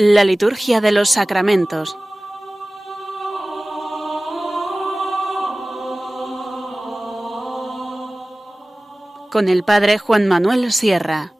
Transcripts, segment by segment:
La liturgia de los sacramentos. Con el Padre Juan Manuel Sierra.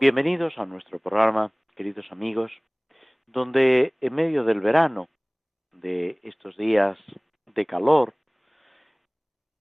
Bienvenidos a nuestro programa, queridos amigos, donde en medio del verano, de estos días de calor,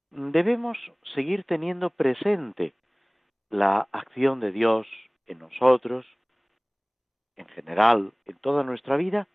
debemos seguir teniendo presente la acción de Dios en nosotros, en general, en toda nuestra vida,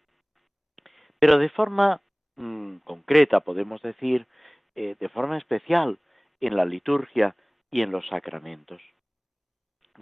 pero de forma mm, concreta, podemos decir, eh, de forma especial, en la liturgia y en los sacramentos.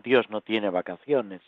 Dios no tiene vacaciones.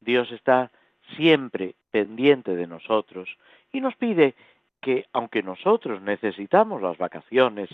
Dios está siempre pendiente de nosotros y nos pide que, aunque nosotros necesitamos las vacaciones,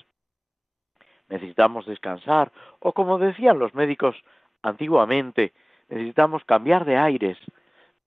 necesitamos descansar, o como decían los médicos antiguamente, necesitamos cambiar de aires,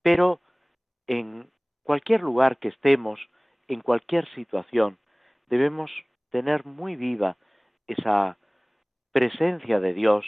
pero en cualquier lugar que estemos, en cualquier situación, debemos tener muy viva esa presencia de Dios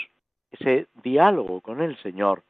ese diálogo con el Señor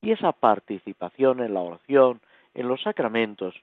y esa participación en la oración, en los sacramentos,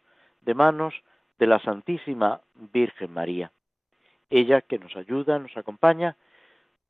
de manos de la Santísima Virgen María. Ella que nos ayuda, nos acompaña,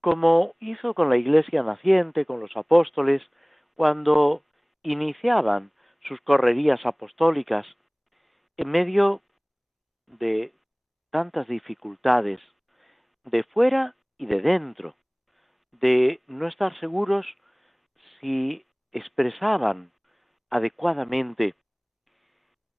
como hizo con la iglesia naciente, con los apóstoles, cuando iniciaban sus correrías apostólicas en medio de tantas dificultades, de fuera y de dentro, de no estar seguros si expresaban adecuadamente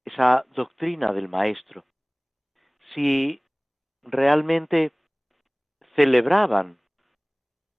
esa doctrina del maestro, si realmente celebraban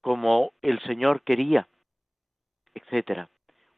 como el Señor quería, etcétera.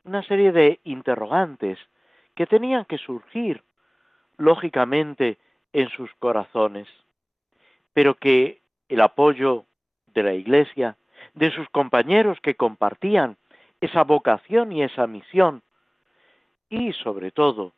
Una serie de interrogantes que tenían que surgir lógicamente en sus corazones, pero que el apoyo de la Iglesia de sus compañeros que compartían esa vocación y esa misión, y sobre todo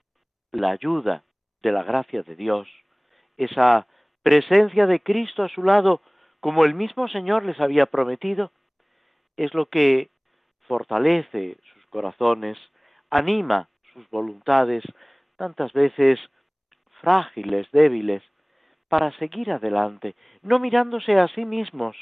la ayuda de la gracia de Dios, esa presencia de Cristo a su lado, como el mismo Señor les había prometido, es lo que fortalece sus corazones, anima sus voluntades, tantas veces frágiles, débiles, para seguir adelante, no mirándose a sí mismos,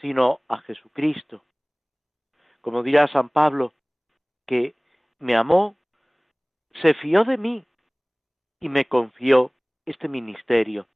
sino a Jesucristo. Como dirá San Pablo, que me amó, se fió de mí y me confió este ministerio.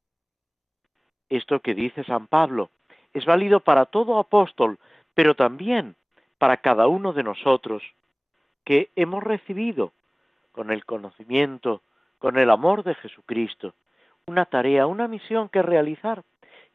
Esto que dice San Pablo es válido para todo apóstol, pero también para cada uno de nosotros, que hemos recibido con el conocimiento, con el amor de Jesucristo, una tarea, una misión que realizar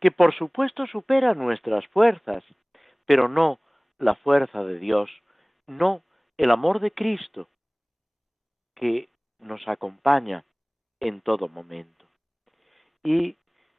que por supuesto supera nuestras fuerzas, pero no la fuerza de Dios, no el amor de Cristo que nos acompaña en todo momento. Y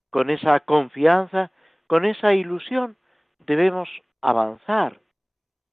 con esa confianza, con esa ilusión, debemos avanzar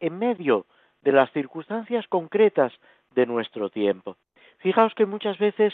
en medio de las circunstancias concretas de nuestro tiempo. Fijaos que muchas veces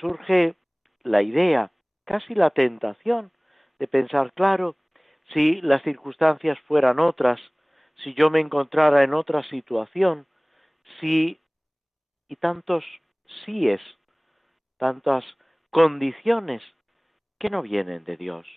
surge la idea, casi la tentación, de pensar, claro, si las circunstancias fueran otras, si yo me encontrara en otra situación, si y tantos síes, tantas condiciones que no vienen de Dios.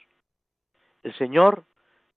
El Señor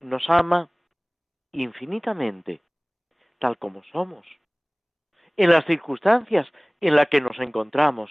nos ama infinitamente, tal como somos, en las circunstancias en las que nos encontramos.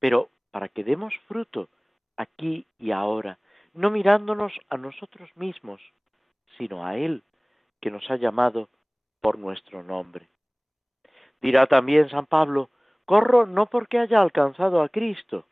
Pero para que demos fruto aquí y ahora, no mirándonos a nosotros mismos, sino a Él, que nos ha llamado por nuestro nombre. Dirá también San Pablo, corro no porque haya alcanzado a Cristo,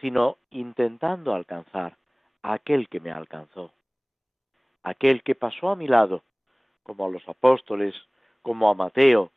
sino intentando alcanzar a aquel que me alcanzó, aquel que pasó a mi lado, como a los apóstoles, como a Mateo,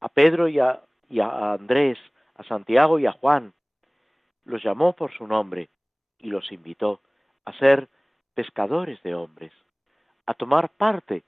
a Pedro y a, y a Andrés, a Santiago y a Juan, los llamó por su nombre y los invitó a ser pescadores de hombres, a tomar parte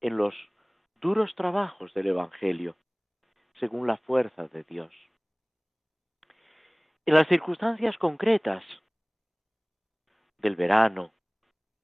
en los duros trabajos del Evangelio, según la fuerza de Dios. En las circunstancias concretas del verano,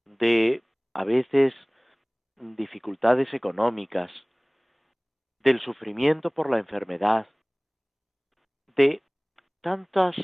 de a veces dificultades económicas, del sufrimiento por la enfermedad, de tantas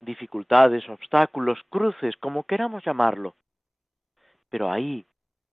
dificultades, obstáculos, cruces, como queramos llamarlo. Pero ahí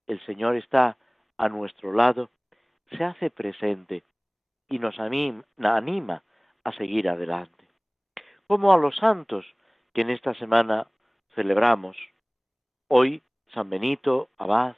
el Señor está a nuestro lado, se hace presente y nos anima, a seguir adelante. Como a los santos que en esta semana celebramos. Hoy San Benito, abad,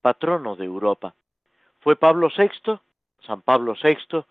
patrono de Europa. Fue Pablo VI, San Pablo VI,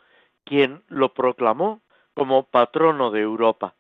quien lo proclamó como patrono de Europa.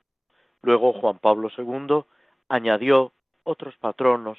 Luego Juan Pablo II añadió otros patronos,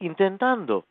intentando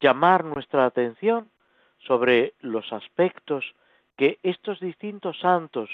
llamar nuestra atención sobre los aspectos que estos distintos santos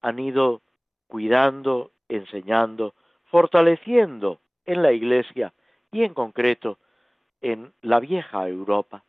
han ido cuidando, enseñando, fortaleciendo en la Iglesia y en concreto en la vieja Europa.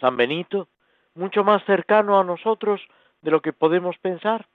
San Benito, mucho más cercano a nosotros de lo que podemos pensar,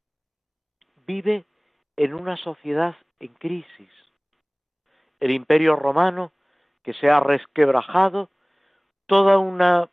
vive en una sociedad en crisis. El imperio romano, que se ha resquebrajado, toda una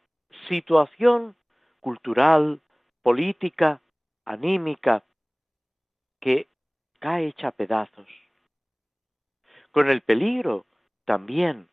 situación cultural, política, anímica, que cae hecha pedazos. Con el peligro también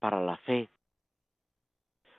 para la fe.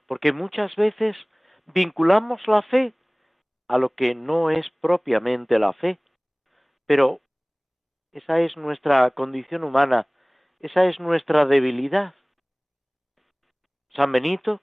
Porque muchas veces vinculamos la fe a lo que no es propiamente la fe, pero esa es nuestra condición humana, esa es nuestra debilidad. San Benito,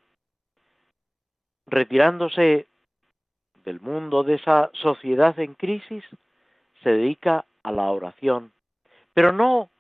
retirándose del mundo de esa sociedad en crisis, se dedica a la oración, pero no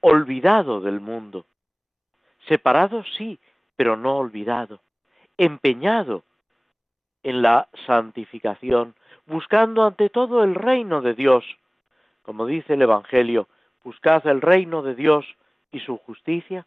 olvidado del mundo. Separado sí, pero no olvidado. Empeñado en la santificación, buscando ante todo el reino de Dios. Como dice el Evangelio, buscad el reino de Dios y su justicia,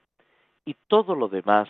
y todo lo demás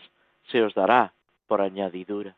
se os dará por añadidura.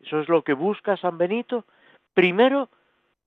Eso es lo que busca San Benito, primero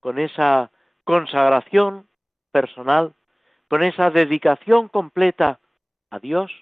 con esa consagración personal, con esa dedicación completa a Dios,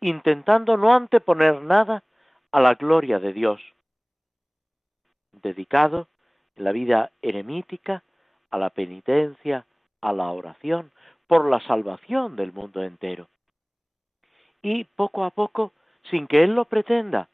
intentando no anteponer nada a la gloria de Dios, dedicado en la vida eremítica a la penitencia, a la oración, por la salvación del mundo entero. Y poco a poco, sin que él lo pretenda,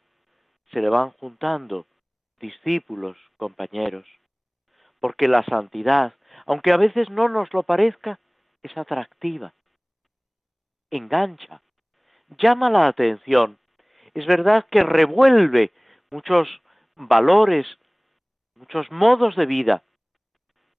se le van juntando discípulos, compañeros, porque la santidad, aunque a veces no nos lo parezca, es atractiva, engancha, llama la atención. Es verdad que revuelve muchos valores, muchos modos de vida,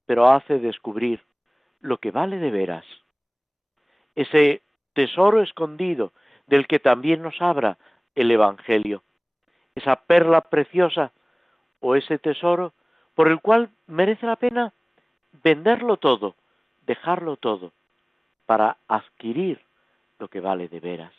pero hace descubrir lo que vale de veras. Ese tesoro escondido del que también nos abra el Evangelio, esa perla preciosa o ese tesoro por el cual merece la pena venderlo todo, dejarlo todo, para adquirir lo que vale de veras.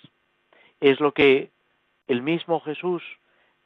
Es lo que el mismo Jesús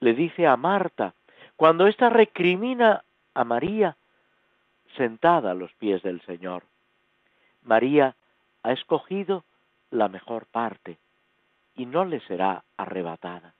le dice a Marta cuando ésta recrimina a María sentada a los pies del Señor. María ha escogido la mejor parte y no le será arrebatada.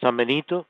San Benito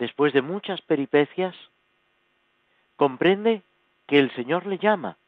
después de muchas peripecias, comprende que el Señor le llama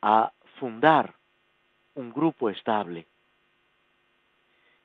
a fundar un grupo estable,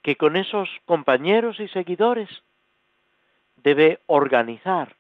que con esos compañeros y seguidores debe organizar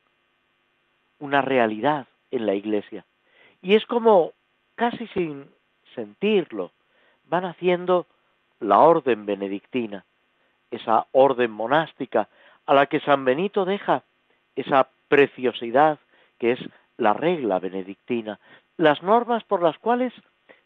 una realidad en la iglesia. Y es como, casi sin sentirlo, van haciendo la orden benedictina, esa orden monástica a la que San Benito deja esa preciosidad que es la regla benedictina, las normas por las cuales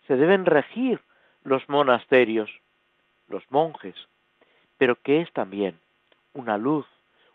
se deben regir los monasterios, los monjes, pero que es también una luz,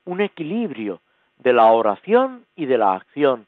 un equilibrio de la oración y de la acción,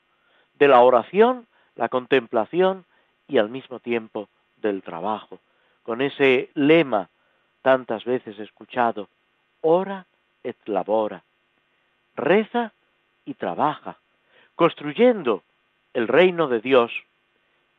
de la oración, la contemplación y al mismo tiempo del trabajo, con ese lema tantas veces escuchado, ora et labora. Reza y trabaja, construyendo el reino de Dios,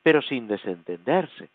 pero sin desentenderse,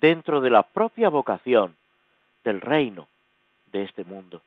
dentro de la propia vocación del reino de este mundo.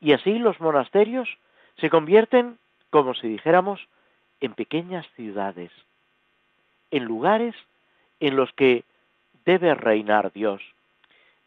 Y así los monasterios se convierten, como si dijéramos, en pequeñas ciudades, en lugares en los que debe reinar Dios.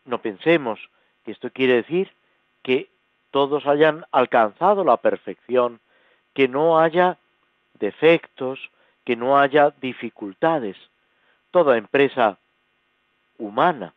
No pensemos que esto quiere decir que todos hayan alcanzado la perfección, que no haya defectos, que no haya dificultades. Toda empresa humana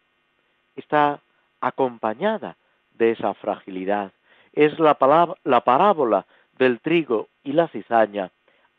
está acompañada de esa fragilidad. Es la, la parábola del trigo y la cizaña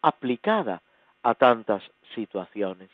aplicada a tantas situaciones.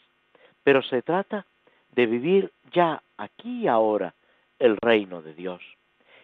Pero se trata de vivir ya aquí y ahora el reino de Dios.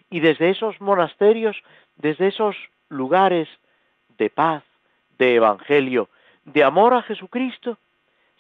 Y desde esos monasterios, desde esos lugares de paz, de evangelio, de amor a Jesucristo,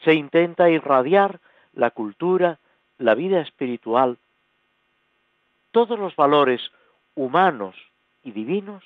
se intenta irradiar la cultura, la vida espiritual, todos los valores humanos y divinos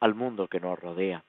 al mundo que nos rodea.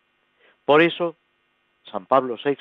Por eso, San Pablo VI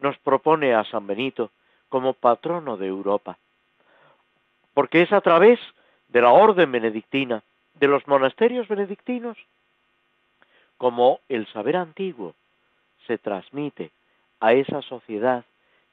nos propone a San Benito como patrono de Europa, porque es a través de la orden benedictina, de los monasterios benedictinos, como el saber antiguo se transmite a esa sociedad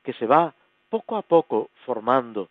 que se va poco a poco formando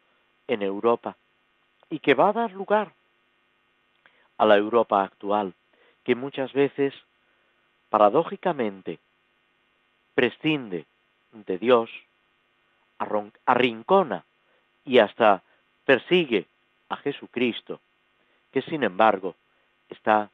en Europa y que va a dar lugar a la Europa actual, que muchas veces, paradójicamente, prescinde de Dios, arrincona y hasta persigue a Jesucristo, que sin embargo está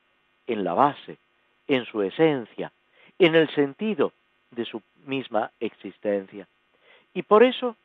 en la base, en su esencia, en el sentido de su misma existencia. Y por eso,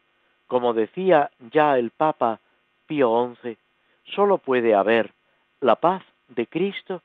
como decía ya el Papa Pío XI, sólo puede haber la paz de Cristo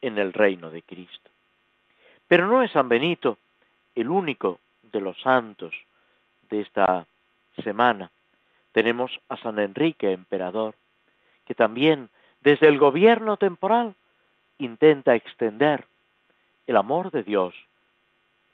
en el reino de Cristo. Pero no es San Benito el único de los santos de esta semana. Tenemos a San Enrique, emperador, que también desde el gobierno temporal intenta extender el amor de Dios,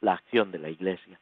la acción de la Iglesia.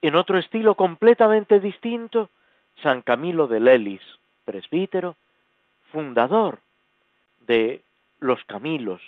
En otro estilo completamente distinto, San Camilo de Lelis, presbítero, fundador de los Camilos,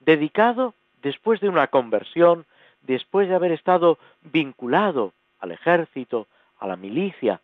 dedicado después de una conversión, después de haber estado vinculado al ejército, a la milicia,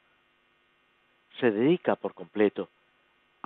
se dedica por completo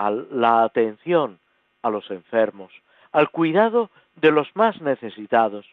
a la atención a los enfermos, al cuidado de los más necesitados,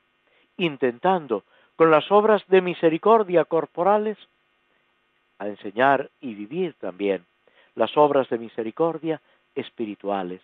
intentando con las obras de misericordia corporales a enseñar y vivir también las obras de misericordia espirituales.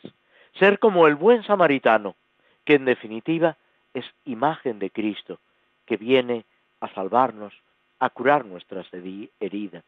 Ser como el buen samaritano, que en definitiva es imagen de Cristo, que viene a salvarnos, a curar nuestras heridas.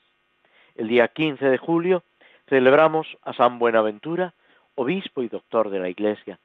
El día 15 de julio celebramos a San Buenaventura, obispo y doctor de la Iglesia,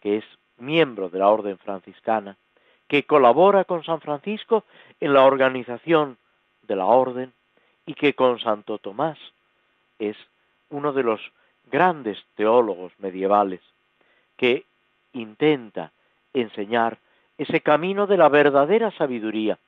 que es miembro de la Orden franciscana, que colabora con San Francisco en la organización de la Orden y que con Santo Tomás es uno de los grandes teólogos medievales que intenta enseñar ese camino de la verdadera sabiduría,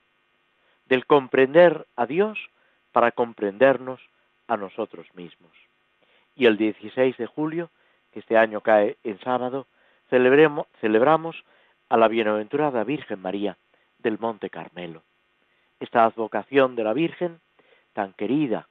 del comprender a Dios para comprendernos a nosotros mismos. Y el 16 de julio, que este año cae en sábado, celebramos a la bienaventurada Virgen María del Monte Carmelo. Esta advocación de la Virgen, tan querida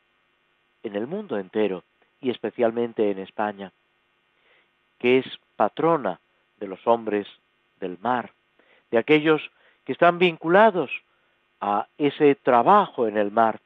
en el mundo entero y especialmente en España, que es patrona de los hombres del mar, de aquellos que están vinculados a ese trabajo en el mar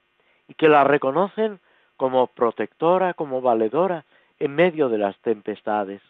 y que la reconocen como protectora, como valedora en medio de las tempestades,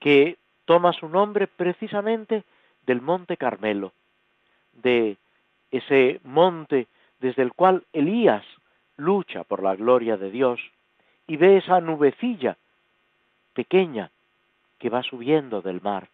que toma su nombre precisamente del monte Carmelo, de ese monte desde el cual Elías lucha por la gloria de Dios y ve esa nubecilla pequeña que va subiendo del mar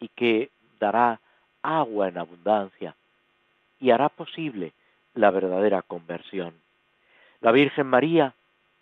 y que dará agua en abundancia y hará posible la verdadera conversión. La Virgen María,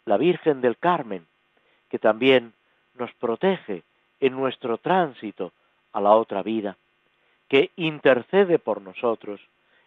la Virgen del Carmen, que también nos protege en nuestro tránsito a la otra vida, que intercede por nosotros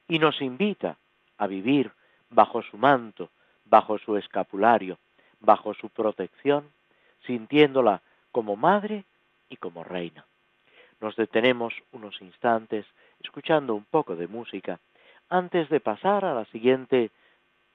y nos invita a vivir bajo su manto, bajo su escapulario, bajo su protección, sintiéndola como madre y como reina. Nos detenemos unos instantes escuchando un poco de música antes de pasar a la siguiente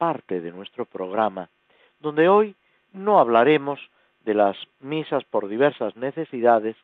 parte de nuestro programa, donde hoy no hablaremos de las misas por diversas necesidades,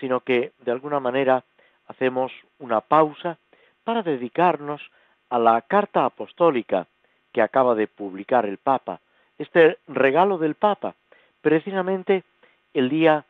sino que de alguna manera hacemos una pausa para dedicarnos a la carta apostólica que acaba de publicar el Papa, este regalo del Papa, precisamente el día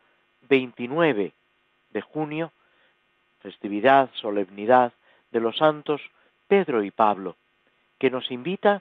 29 de junio, festividad, solemnidad de los santos Pedro y Pablo, que nos invita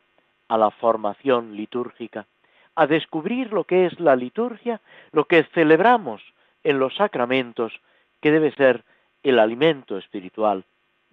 a la formación litúrgica, a descubrir lo que es la liturgia, lo que celebramos en los sacramentos, que debe ser el alimento espiritual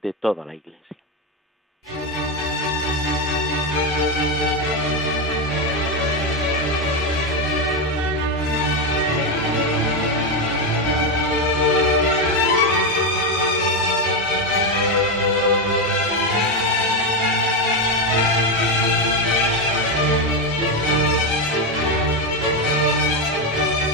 de toda la Iglesia.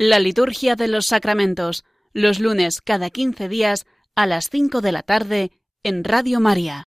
La liturgia de los sacramentos, los lunes cada 15 días a las 5 de la tarde en Radio María.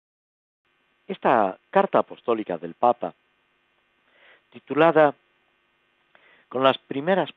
Esta carta apostólica del Papa, titulada con las primeras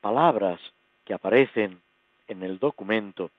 palabras que aparecen en el documento,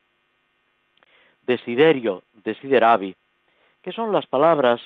Desiderio, Desideravi, que son las palabras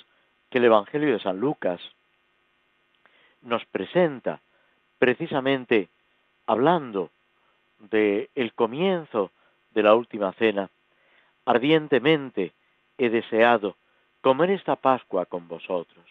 que el Evangelio de San Lucas nos presenta precisamente hablando de el comienzo de la última cena, ardientemente he deseado comer esta Pascua con vosotros.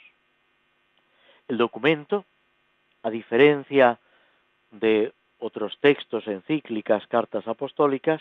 El documento, a diferencia de otros textos, encíclicas, cartas apostólicas,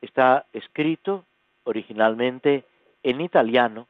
está escrito originalmente en italiano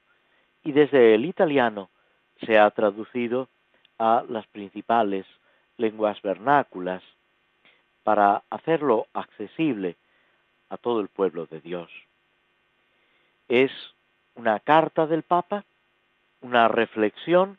y desde el italiano se ha traducido a las principales lenguas vernáculas para hacerlo accesible a todo el pueblo de Dios. Es una carta del Papa, una reflexión,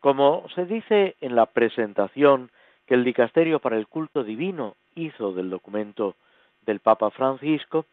como se dice en la presentación que el Dicasterio para el Culto Divino hizo del documento del Papa Francisco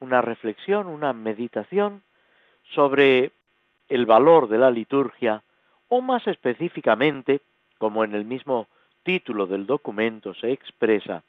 una reflexión, una meditación sobre el valor de la liturgia o más específicamente, como en el mismo título del documento se expresa,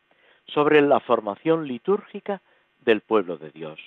sobre la formación litúrgica del pueblo de Dios.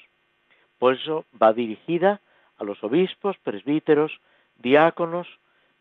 Por eso va dirigida a los obispos, presbíteros, diáconos,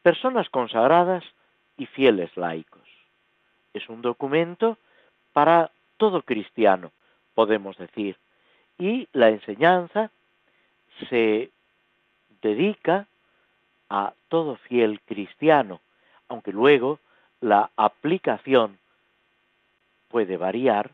personas consagradas y fieles laicos. Es un documento para todo cristiano, podemos decir, y la enseñanza se dedica a todo fiel cristiano, aunque luego la aplicación puede variar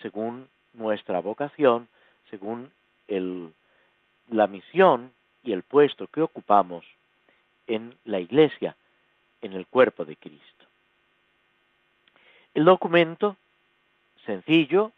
según nuestra vocación, según el, la misión y el puesto que ocupamos en la Iglesia, en el cuerpo de Cristo. El documento, sencillo,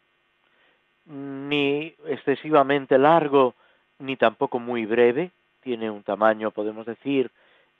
ni excesivamente largo, ni tampoco muy breve, tiene un tamaño, podemos decir,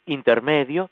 intermedio,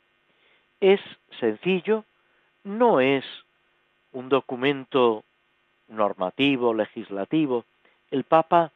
es sencillo, no es un documento normativo, legislativo. El Papa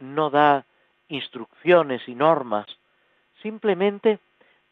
no da instrucciones y normas, simplemente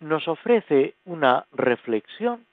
nos ofrece una reflexión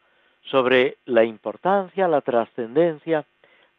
sobre la importancia, la trascendencia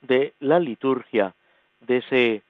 de la liturgia, de ese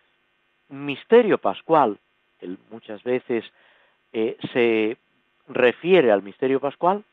misterio pascual. Él muchas veces eh, se refiere al misterio pascual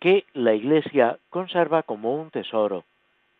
que la Iglesia conserva como un tesoro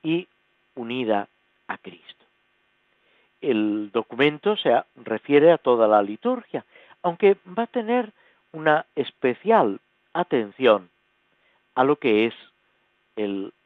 y unida a Cristo. El documento se refiere a toda la liturgia, aunque va a tener una especial atención a lo que es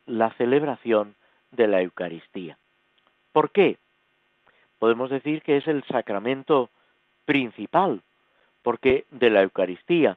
la celebración de la Eucaristía. ¿Por qué? Podemos decir que es el sacramento principal, porque de la Eucaristía,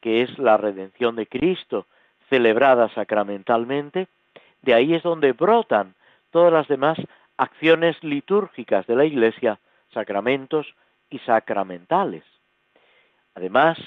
que es la redención de Cristo celebrada sacramentalmente, de ahí es donde brotan todas las demás acciones litúrgicas de la Iglesia, sacramentos y sacramentales. Además,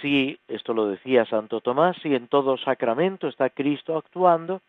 si, esto lo decía Santo Tomás, si en todo sacramento está Cristo actuando,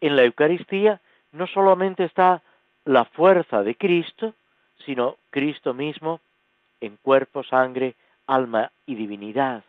en la Eucaristía no solamente está la fuerza de Cristo, sino Cristo mismo en cuerpo, sangre, alma y divinidad.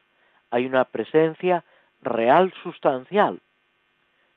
Hay una presencia real sustancial.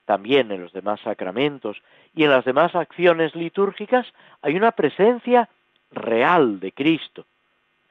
También en los demás sacramentos y en las demás acciones litúrgicas hay una presencia real de Cristo.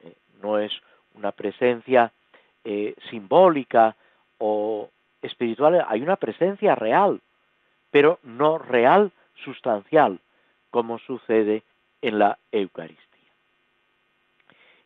Eh, no es una presencia eh, simbólica o espiritual, hay una presencia real, pero no real sustancial, como sucede en la Eucaristía.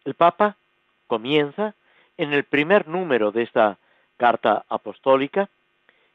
El Papa comienza en el primer número de esta carta apostólica,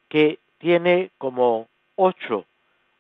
que tiene como ocho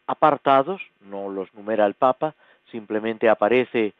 apartados, no los numera el Papa, simplemente aparece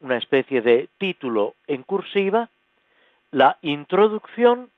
una especie de título en cursiva, la introducción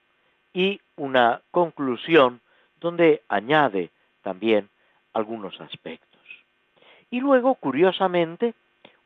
y una conclusión donde añade también algunos aspectos. Y luego, curiosamente,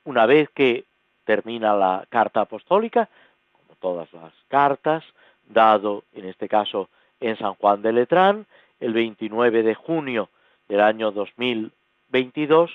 una vez que termina la carta apostólica, como todas las cartas, dado en este caso en San Juan de Letrán, el 29 de junio del año 2022,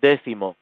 décimo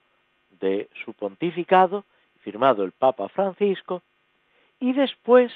de su pontificado, firmado el Papa Francisco, y después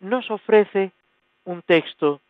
nos ofrece un texto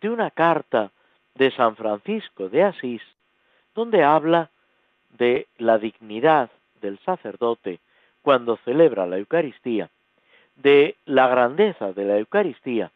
de una carta de San Francisco de Asís, donde habla de la dignidad del sacerdote cuando celebra la Eucaristía, de la grandeza de la Eucaristía,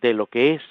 de lo que es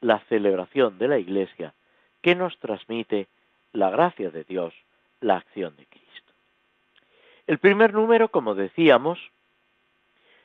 la celebración de la Iglesia, que nos transmite la gracia de Dios, la acción de Cristo. El primer número, como decíamos,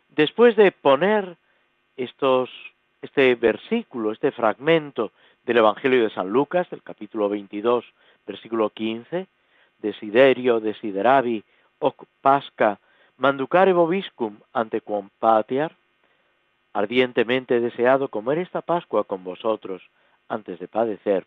después de poner estos, este versículo, este fragmento del Evangelio de San Lucas, del capítulo 22, versículo 15, desiderio, desideravi, hoc pasca, manducare vobiscum ante quam patiar, ardientemente deseado comer esta Pascua con vosotros antes de padecer.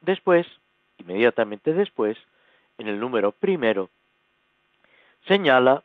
Después, inmediatamente después, en el número primero, señala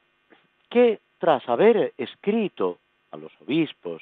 que tras haber escrito a los obispos,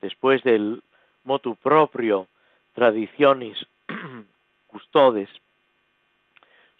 después del motu proprio tradiciones custodes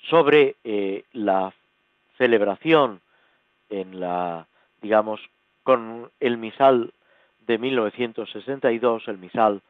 sobre eh, la celebración en la, digamos, con el misal de 1962, el misal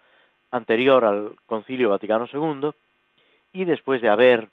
anterior al Concilio Vaticano II, y después de haber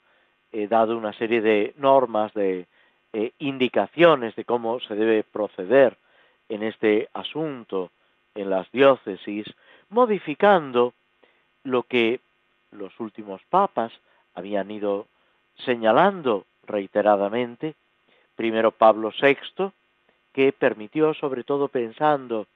eh, dado una serie de normas, de eh, indicaciones de cómo se debe proceder en este asunto en las diócesis, modificando lo que los últimos papas habían ido señalando reiteradamente, primero Pablo VI, que permitió, sobre todo pensando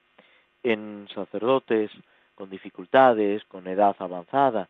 en sacerdotes con dificultades, con edad avanzada,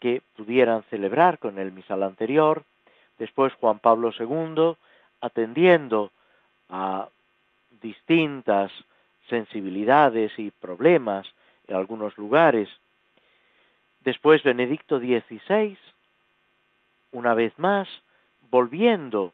que pudieran celebrar con el misal anterior, después Juan Pablo II, atendiendo a distintas sensibilidades y problemas en algunos lugares. Después Benedicto XVI, una vez más, volviendo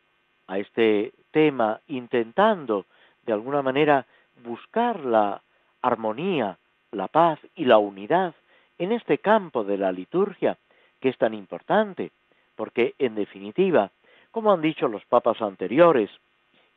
a este tema, intentando de alguna manera buscar la armonía, la paz y la unidad en este campo de la liturgia que es tan importante, porque en definitiva, como han dicho los papas anteriores,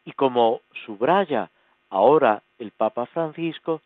y como subraya ahora el Papa Francisco,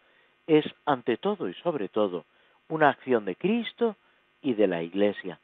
es ante todo y sobre todo una acción de Cristo y de la Iglesia.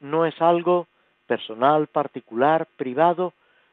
No es algo personal, particular, privado,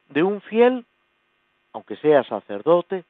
de un fiel, aunque sea sacerdote,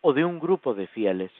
o de un grupo de fieles,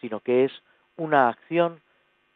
sino que es una acción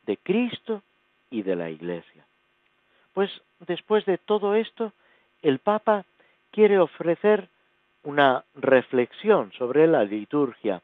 de Cristo y de la Iglesia. Pues después de todo esto, el Papa quiere ofrecer una reflexión sobre la liturgia,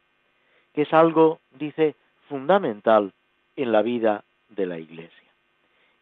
que es algo, dice, fundamental en la vida de la Iglesia,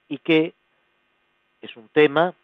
y que es un tema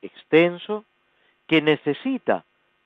extenso que necesita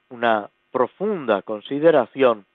una profunda consideración,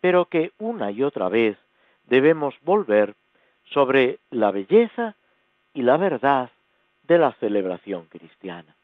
pero que una y otra vez debemos volver sobre la belleza y la verdad de la celebración cristiana.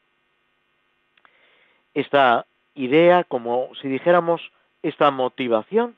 Esta idea, como si dijéramos, esta motivación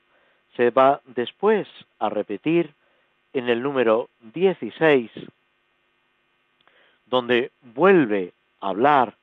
se va después a repetir en el número 16, donde vuelve a hablar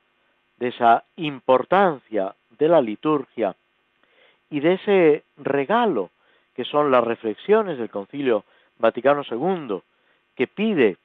de esa importancia de la liturgia y de ese regalo que son las reflexiones del Concilio Vaticano II, que pide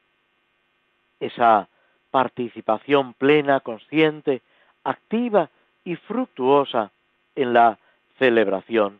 esa participación plena, consciente, activa y fructuosa en la celebración,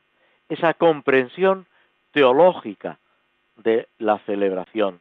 esa comprensión teológica de la celebración.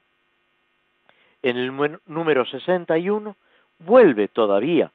En el número 61 vuelve todavía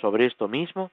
sobre esto mismo,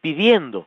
pidiendo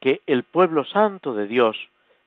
que el pueblo santo de Dios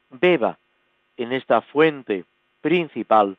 beba en esta fuente principal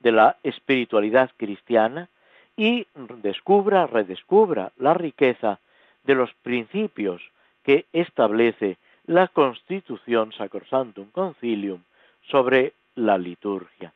de la espiritualidad cristiana y descubra, redescubra la riqueza de los principios que establece la Constitución Sacrosantum Concilium sobre la liturgia.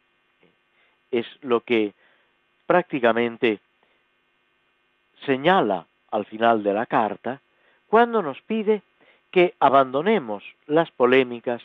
Es lo que prácticamente señala al final de la carta cuando nos pide que abandonemos las polémicas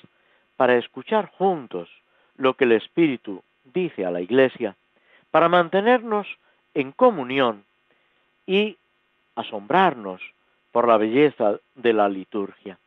para escuchar juntos lo que el Espíritu dice a la Iglesia, para mantenernos en comunión y asombrarnos por la belleza de la liturgia.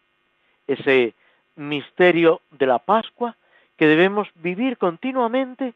Ese misterio de la Pascua que debemos vivir continuamente,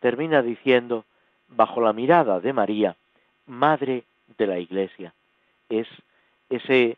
termina diciendo, bajo la mirada de María, Madre de la Iglesia. Es ese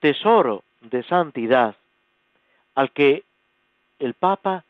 tesoro de santidad al que el Papa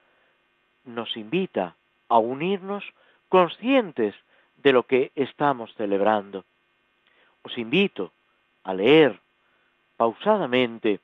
nos invita a unirnos conscientes de lo que estamos celebrando. Os invito a leer pausadamente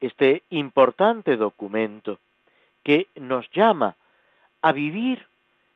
este importante documento que nos llama a vivir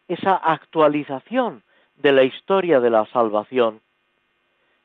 esa actualización de la historia de la salvación.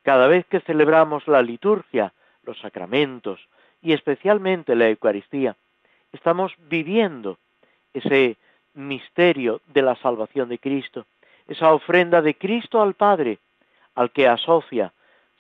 Cada vez que celebramos la liturgia, los sacramentos y especialmente la Eucaristía, estamos viviendo ese misterio de la salvación de Cristo, esa ofrenda de Cristo al Padre, al que asocia,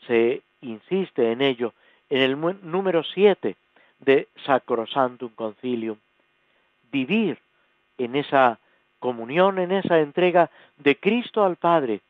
se insiste en ello, en el número 7 de Sacrosantum Concilium. Vivir en esa comunión, en esa entrega de Cristo al Padre,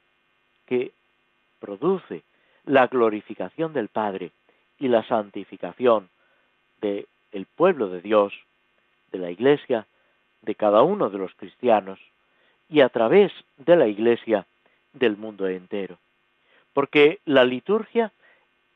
que produce la glorificación del Padre y la santificación del pueblo de Dios, de la Iglesia, de cada uno de los cristianos y a través de la Iglesia del mundo entero. Porque la liturgia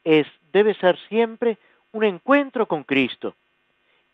es, debe ser siempre un encuentro con Cristo,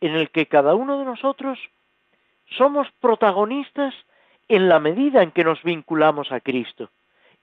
en el que cada uno de nosotros somos protagonistas en la medida en que nos vinculamos a Cristo,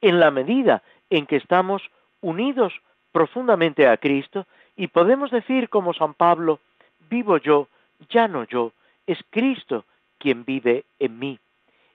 en la medida en que estamos unidos profundamente a Cristo y podemos decir como San Pablo, vivo yo, ya no yo, es Cristo quien vive en mí.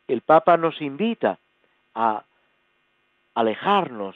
El Papa nos invita a alejarnos,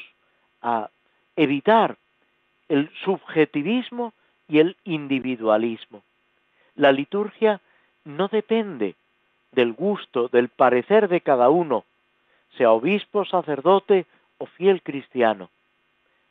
a evitar el subjetivismo y el individualismo. La liturgia no depende del gusto, del parecer de cada uno, sea obispo, sacerdote o fiel cristiano,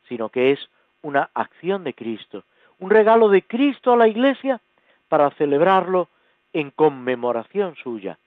sino que es una acción de Cristo, un regalo de Cristo a la Iglesia para celebrarlo en conmemoración suya,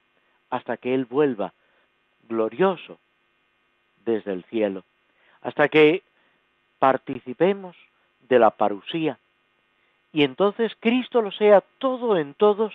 hasta que Él vuelva glorioso desde el cielo, hasta que participemos de la parusía, y entonces Cristo lo sea todo en todos,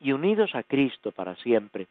y unidos a Cristo para siempre,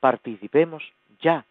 participemos ya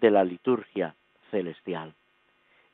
de la liturgia celestial.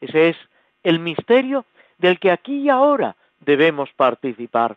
Ese es el misterio del que aquí y ahora debemos participar,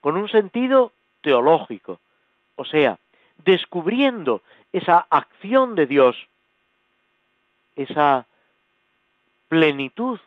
con un sentido teológico, o sea, descubriendo esa acción de Dios, esa plenitud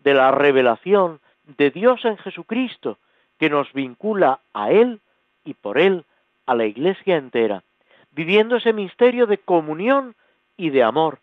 de la revelación de Dios en Jesucristo, que nos vincula a Él y por Él a la Iglesia entera, viviendo ese misterio de comunión y de amor,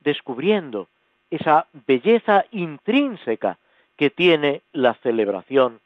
descubriendo esa belleza intrínseca que tiene la celebración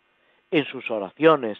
en sus oraciones,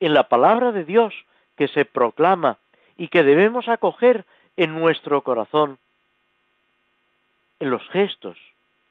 en la palabra de Dios que se proclama y que debemos acoger en nuestro corazón, en los gestos,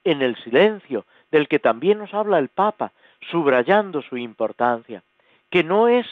en el silencio, del que también nos habla el Papa, subrayando su importancia, que no es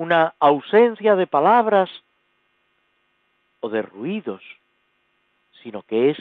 una ausencia de palabras o de ruidos, sino que es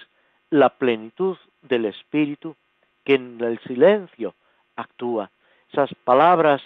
la plenitud del Espíritu que en el silencio actúa. Esas palabras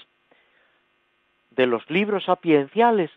de los libros sapienciales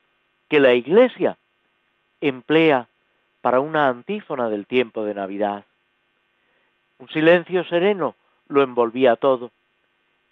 que la Iglesia emplea para una antífona del tiempo de Navidad. Un silencio sereno lo envolvía todo,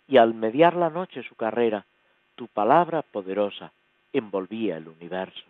y al mediar la noche su carrera, tu palabra poderosa envolvía el universo.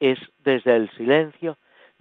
Es desde el silencio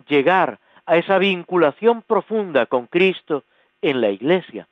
llegar a esa vinculación profunda con Cristo en la Iglesia,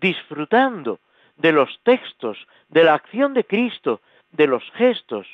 disfrutando de los textos, de la acción de Cristo, de los gestos,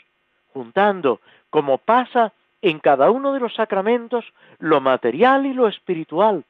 juntando, como pasa en cada uno de los sacramentos, lo material y lo espiritual.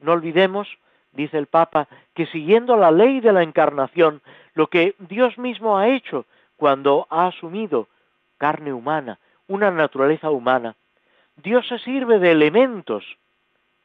No olvidemos, dice el Papa, que siguiendo la ley de la encarnación, lo que Dios mismo ha hecho cuando ha asumido carne humana, una naturaleza humana, Dios se sirve de elementos,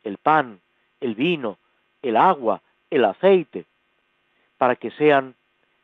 el pan, el vino, el agua, el aceite, para que sean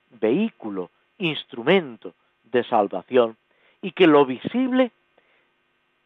vehículo, instrumento de salvación y que lo visible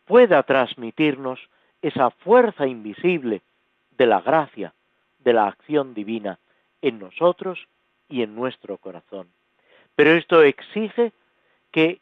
pueda transmitirnos esa fuerza invisible de la gracia, de la acción divina en nosotros y en nuestro corazón. Pero esto exige que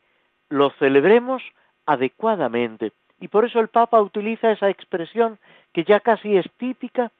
lo celebremos adecuadamente. Y por eso el Papa utiliza esa expresión que ya casi es típica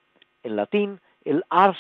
en latín, el ars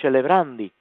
celebrandi,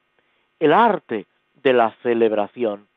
el arte de la celebración.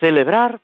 Celebrar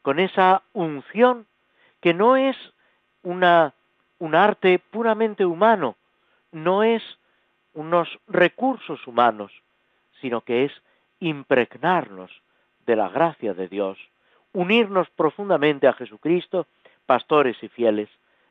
con esa unción que no es una, un arte puramente humano, no es unos recursos humanos, sino que es impregnarnos de la gracia de Dios, unirnos profundamente a Jesucristo, pastores y fieles,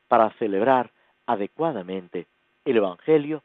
para celebrar adecuadamente el Evangelio,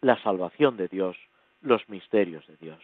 la salvación de Dios, los misterios de Dios.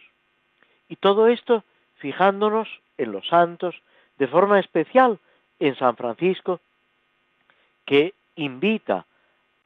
Y todo esto fijándonos en los santos, de forma especial en San Francisco, que invita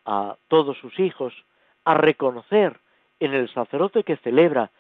a todos sus hijos a reconocer en el sacerdote que celebra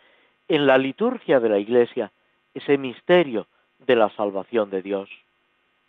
en la liturgia de la Iglesia ese misterio de la salvación de Dios,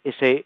ese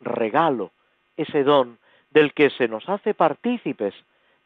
regalo, ese don del que se nos hace partícipes,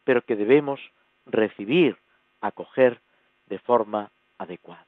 pero que debemos recibir, acoger de forma adecuada.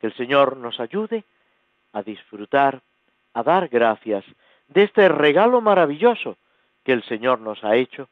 Que el Señor nos ayude a disfrutar, a dar gracias de este regalo maravilloso que el Señor nos ha hecho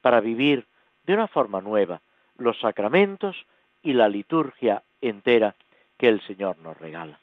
para vivir de una forma nueva los sacramentos y la liturgia entera que el Señor nos regala.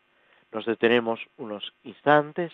Nos detenemos unos instantes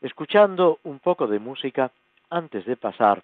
escuchando un poco de música antes de pasar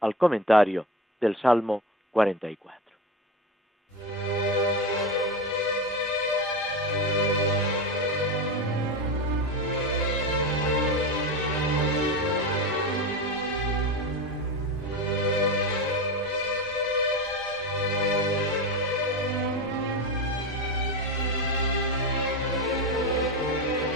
al comentario del Salmo 44.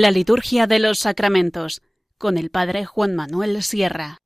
La liturgia de los sacramentos con el Padre Juan Manuel Sierra.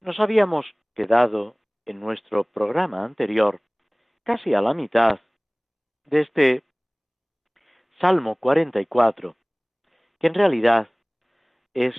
Nos habíamos quedado en nuestro programa anterior casi a la mitad de este Salmo 44, que en realidad es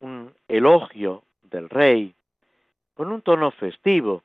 un elogio del rey con un tono festivo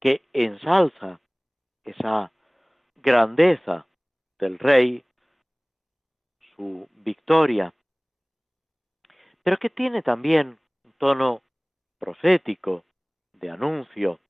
que ensalza esa grandeza del rey victoria, pero que tiene también un tono profético, de anuncio,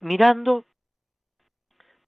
mirando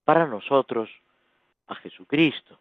para nosotros a Jesucristo.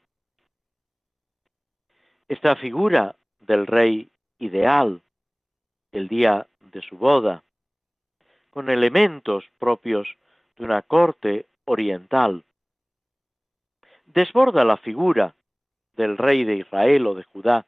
Esta figura del rey ideal, el día de su boda, con elementos propios de una corte oriental, desborda la figura del rey de Israel o de Judá.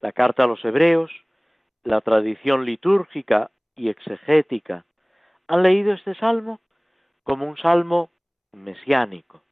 La carta a los hebreos, la tradición litúrgica y exegética han leído este salmo como un salmo mesiánico.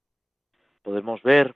Podemos ver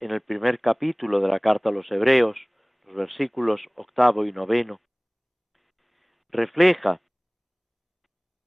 en el primer capítulo de la carta a los hebreos, los versículos octavo y noveno, refleja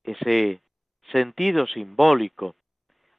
ese sentido simbólico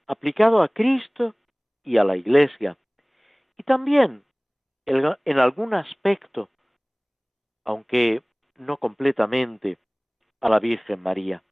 aplicado a Cristo y a la Iglesia, y también en algún aspecto, aunque no completamente, a la Virgen María.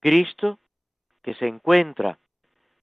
Cristo que se encuentra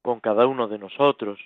con cada uno de nosotros,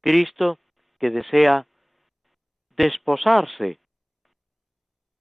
Cristo que desea desposarse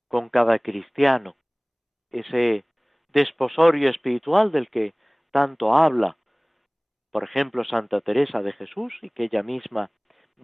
con cada cristiano, ese desposorio espiritual del que tanto habla, por ejemplo, Santa Teresa de Jesús y que ella misma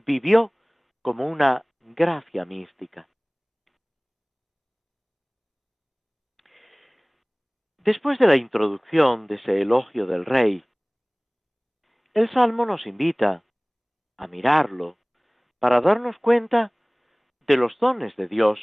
vivió como una gracia mística. Después de la introducción de ese elogio del rey, el Salmo nos invita a mirarlo para darnos cuenta de los dones de Dios,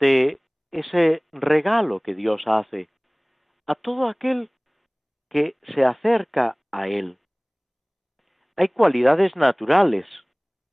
de ese regalo que Dios hace a todo aquel que se acerca a Él. Hay cualidades naturales,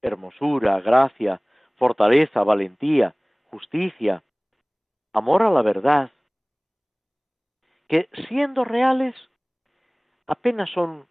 hermosura, gracia, fortaleza, valentía, justicia, amor a la verdad, que siendo reales apenas son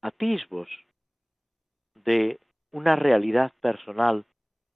atisbos de una realidad personal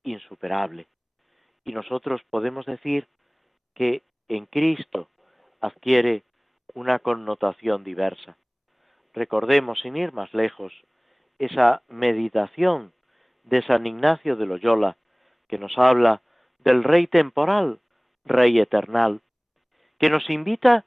insuperable. Y nosotros podemos decir que en Cristo adquiere una connotación diversa. Recordemos, sin ir más lejos, esa meditación de San Ignacio de Loyola, que nos habla del Rey temporal, Rey eternal, que nos invita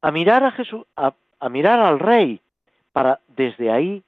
a mirar a Jesús, a, a mirar al Rey, para desde ahí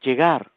llegar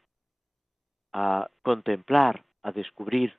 a contemplar, a descubrir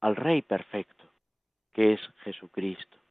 al Rey perfecto, que es Jesucristo.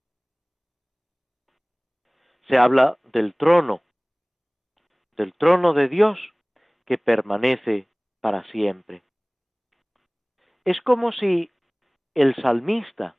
Se habla del trono, del trono de Dios que permanece para siempre. Es como si el salmista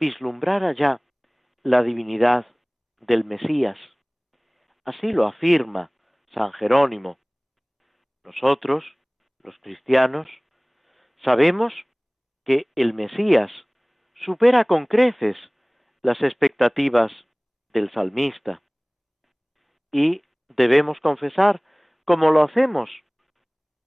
vislumbrara ya la divinidad del Mesías. Así lo afirma San Jerónimo. Nosotros, los cristianos, sabemos que el Mesías supera con creces las expectativas del salmista y debemos confesar, como lo hacemos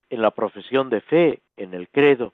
en la profesión de fe, en el credo,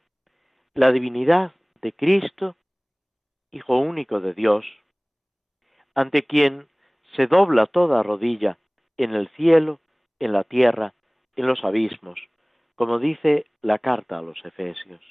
la divinidad de Cristo, Hijo único de Dios, ante quien se dobla toda rodilla en el cielo, en la tierra, en los abismos, como dice la carta a los Efesios.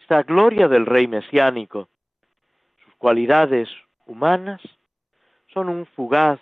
Esta gloria del Rey mesiánico, sus cualidades humanas, son un fugaz,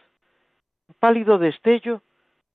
un pálido destello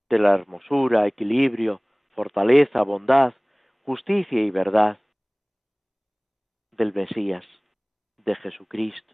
de la hermosura, equilibrio, fortaleza, bondad, justicia y verdad del Mesías, de Jesucristo.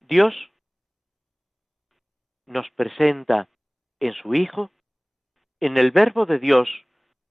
Dios nos presenta en su Hijo, en el Verbo de Dios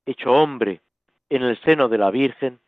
hecho hombre en el seno de la Virgen,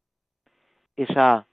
esa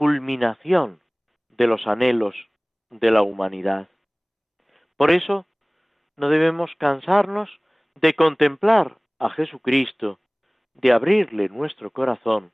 culminación de los anhelos de la humanidad. Por eso no debemos cansarnos de contemplar a Jesucristo, de abrirle nuestro corazón.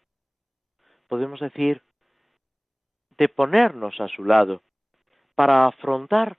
Podemos decir, de ponernos a su lado para afrontar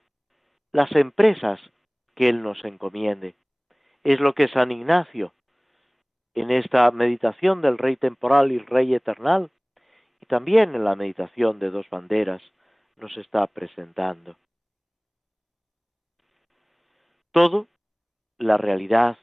las empresas que Él nos encomiende. Es lo que San Ignacio, en esta meditación del Rey temporal y Rey eternal, también en la meditación de dos banderas, nos está presentando. Todo la realidad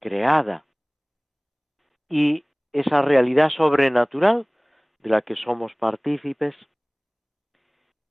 creada y esa realidad sobrenatural de la que somos partícipes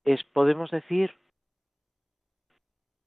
es, podemos decir,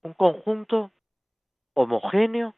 un conjunto homogéneo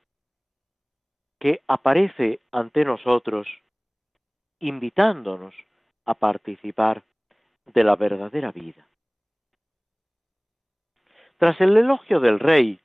que aparece ante nosotros invitándonos a participar de la verdadera vida. Tras el elogio del rey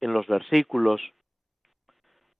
en los versículos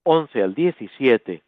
11 al 17,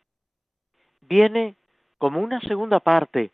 viene como una segunda parte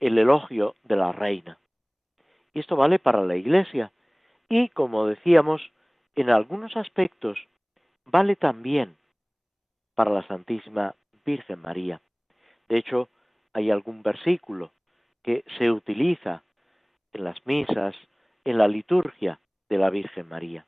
el elogio de la reina. Y esto vale para la Iglesia y, como decíamos, en algunos aspectos vale también para la Santísima Virgen María. De hecho, hay algún versículo que se utiliza en las misas, en la liturgia de la Virgen María.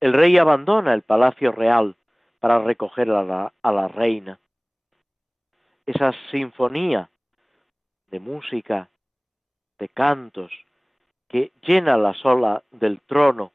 El rey abandona el palacio real para recoger a la, reina. Esa sinfonía de música, de cantos, que llena la sola del trono.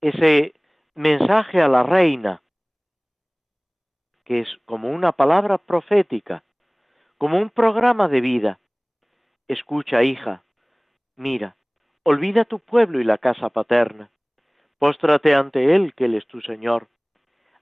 Ese mensaje a la reina, que es como una palabra profética, como un programa de vida. Escucha, hija, mira, olvida tu pueblo y la casa paterna, póstrate ante Él, que Él es tu Señor.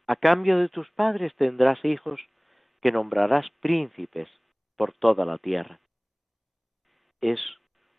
A cambio de tus padres tendrás hijos que nombrarás príncipes por toda la tierra. Es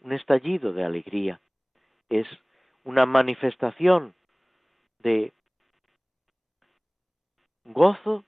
un estallido de alegría, es una manifestación de gozo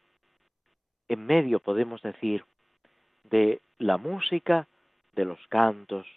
en medio, podemos decir, de la música, de los cantos.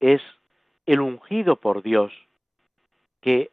Es el ungido por Dios que,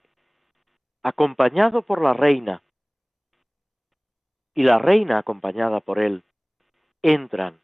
acompañado por la reina, y la reina acompañada por él, entran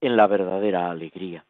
en la verdadera alegría.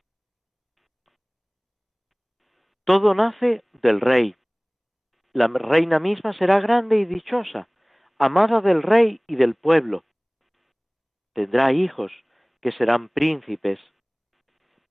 Todo nace del rey. La reina misma será grande y dichosa, amada del rey y del pueblo. Tendrá hijos que serán príncipes,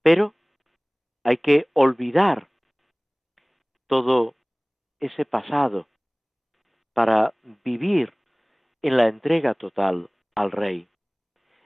pero hay que olvidar todo ese pasado para vivir en la entrega total al Rey.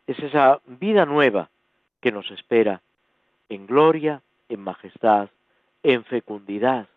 Es esa vida nueva que nos espera en gloria, en majestad, en fecundidad,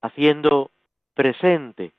haciendo presente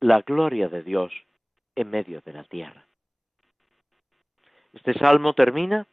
la gloria de Dios en medio de la tierra. Este salmo termina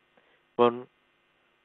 con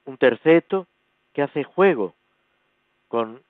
un terceto que hace juego con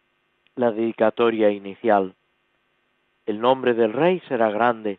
la dedicatoria inicial. El nombre del rey será grande,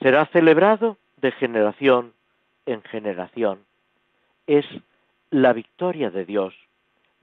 será celebrado de generación en generación. Es la victoria de Dios,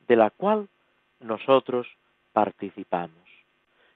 de la cual nosotros participamos.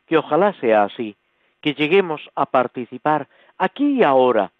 Que ojalá sea así, que lleguemos a participar aquí y ahora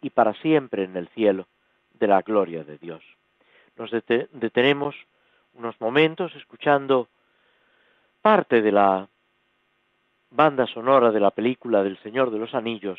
y para siempre en el cielo de la gloria de Dios. Nos detenemos unos momentos escuchando parte de la banda sonora de la película del Señor de los Anillos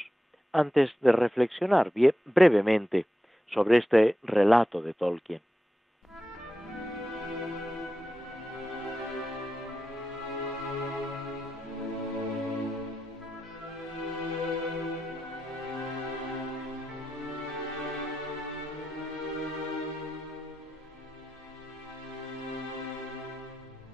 antes de reflexionar brevemente sobre este relato de Tolkien.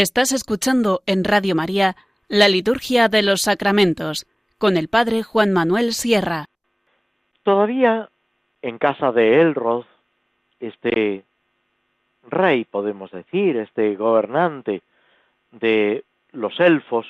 Estás escuchando en Radio María la Liturgia de los Sacramentos con el Padre Juan Manuel Sierra. Todavía en casa de Elrod, este rey, podemos decir, este gobernante de los elfos,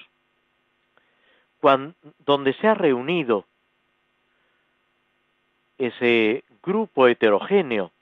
donde se ha reunido ese grupo heterogéneo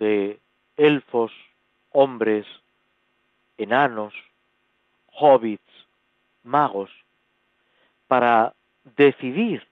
de elfos, hombres, enanos, hobbits, magos, para decidir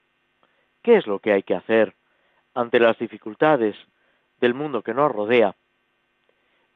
qué es lo que hay que hacer ante las dificultades del mundo que nos rodea,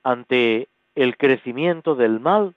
ante el crecimiento del mal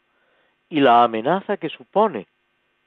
y la amenaza que supone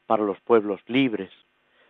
para los pueblos libres,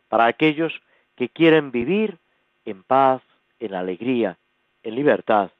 para aquellos que quieren vivir en paz, en alegría, en libertad.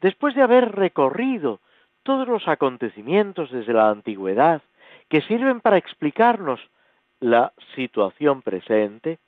Después de haber recorrido todos los acontecimientos desde la antigüedad que sirven para explicarnos la situación presente,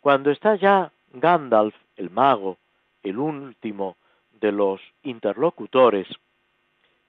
cuando está ya Gandalf, el mago, el último de los interlocutores,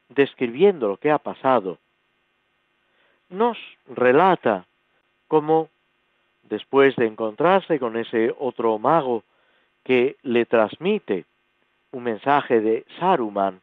describiendo lo que ha pasado, nos relata cómo, después de encontrarse con ese otro mago que le transmite un mensaje de Saruman,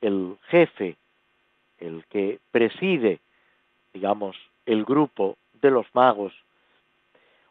el jefe, el que preside, digamos, el grupo de los magos,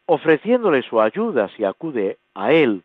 ofreciéndole su ayuda si acude a él.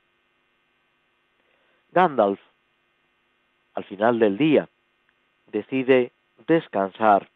Gandalf, al final del día, decide descansar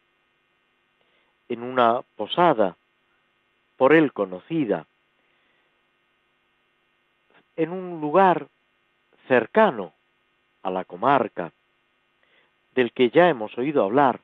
en una posada por él conocida, en un lugar cercano a la comarca, del que ya hemos oído hablar,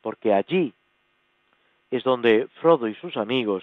porque allí es donde Frodo y sus amigos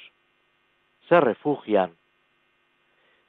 se refugian,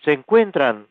se encuentran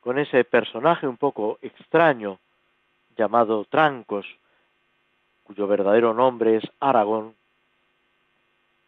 con ese personaje un poco extraño llamado Trancos, cuyo verdadero nombre es Aragón,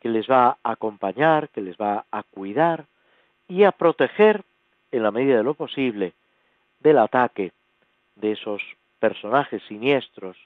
que les va a acompañar, que les va a cuidar y a proteger en la medida de lo posible del ataque de esos personajes siniestros,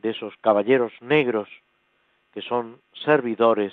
de esos caballeros negros que son servidores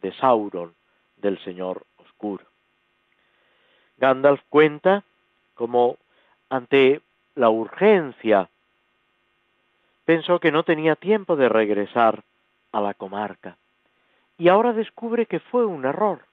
de Sauron, del Señor Oscuro. Gandalf cuenta como ante la urgencia pensó que no tenía tiempo de regresar a la comarca y ahora descubre que fue un error.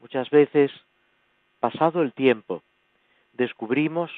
Muchas veces, pasado el tiempo, descubrimos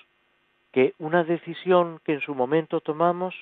que una decisión que en su momento tomamos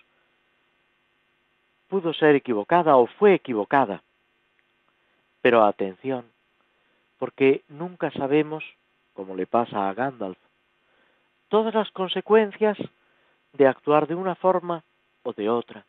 pudo ser equivocada o fue equivocada. Pero atención, porque nunca sabemos, como le pasa a Gandalf, todas las consecuencias de actuar de una forma o de otra.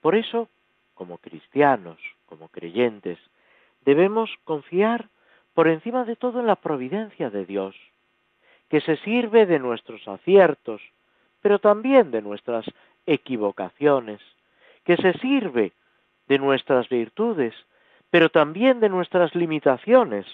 Por eso, como cristianos, como creyentes, debemos confiar por encima de todo en la providencia de Dios, que se sirve de nuestros aciertos, pero también de nuestras equivocaciones, que se sirve de nuestras virtudes, pero también de nuestras limitaciones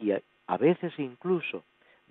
y a veces incluso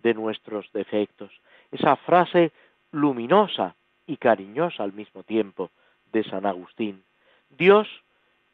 de nuestros defectos. Esa frase luminosa y cariñosa al mismo tiempo de San Agustín. Dios,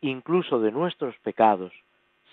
incluso de nuestros pecados,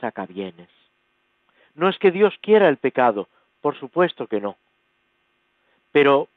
saca bienes. No es que Dios quiera el pecado, por supuesto que no. Pero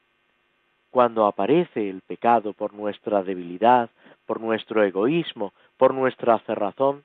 cuando aparece el pecado por nuestra debilidad, por nuestro egoísmo, por nuestra cerrazón,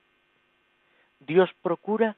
Dios procura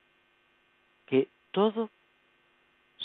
que todo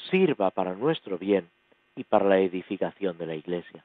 sirva para nuestro bien y para la edificación de la Iglesia.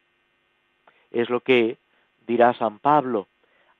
Es lo que dirá San Pablo,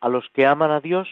a los que aman a Dios,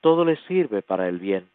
todo les sirve para el bien.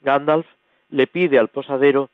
Gandalf le pide al posadero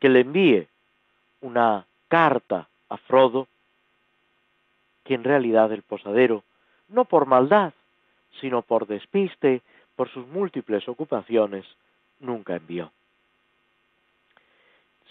que le envíe una carta a Frodo que en realidad el posadero, no por maldad, sino por despiste, por sus múltiples ocupaciones, nunca envió.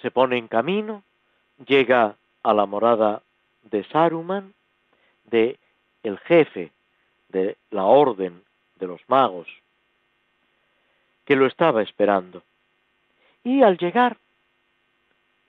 Se pone en camino, llega a la morada de Saruman, de el jefe de la orden de los magos, que lo estaba esperando. Y al llegar,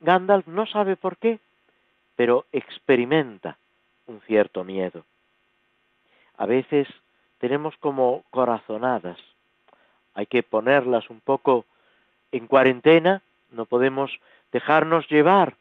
Gandalf no sabe por qué, pero experimenta un cierto miedo. A veces tenemos como corazonadas, hay que ponerlas un poco en cuarentena, no podemos dejarnos llevar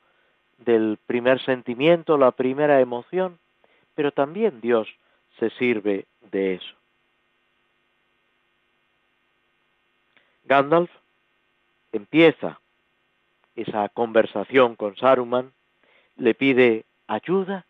del primer sentimiento, la primera emoción, pero también Dios se sirve de eso. Gandalf empieza esa conversación con Saruman, le pide ayuda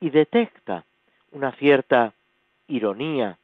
y detecta una cierta ironía,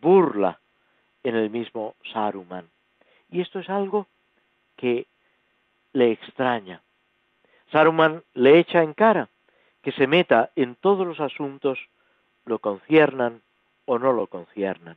burla en el mismo Saruman. Y esto es algo que le extraña. Saruman le echa en cara que se meta en todos los asuntos, lo conciernan o no lo conciernan.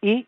Y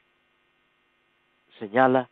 señala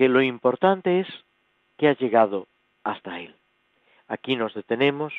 que lo importante es que ha llegado hasta él. Aquí nos detenemos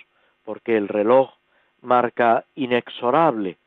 porque el reloj marca inexorable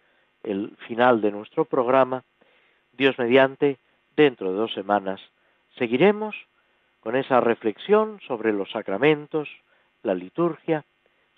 el final de nuestro programa. Dios mediante, dentro de dos semanas, seguiremos con esa reflexión sobre los sacramentos, la liturgia,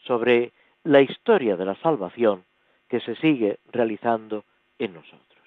sobre la historia de la salvación que se sigue realizando en nosotros.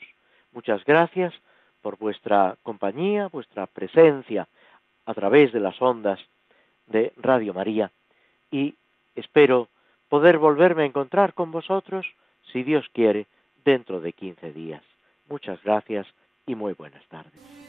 Muchas gracias por vuestra compañía, vuestra presencia a través de las ondas de Radio María y espero poder volverme a encontrar con vosotros, si Dios quiere, dentro de 15 días. Muchas gracias y muy buenas tardes.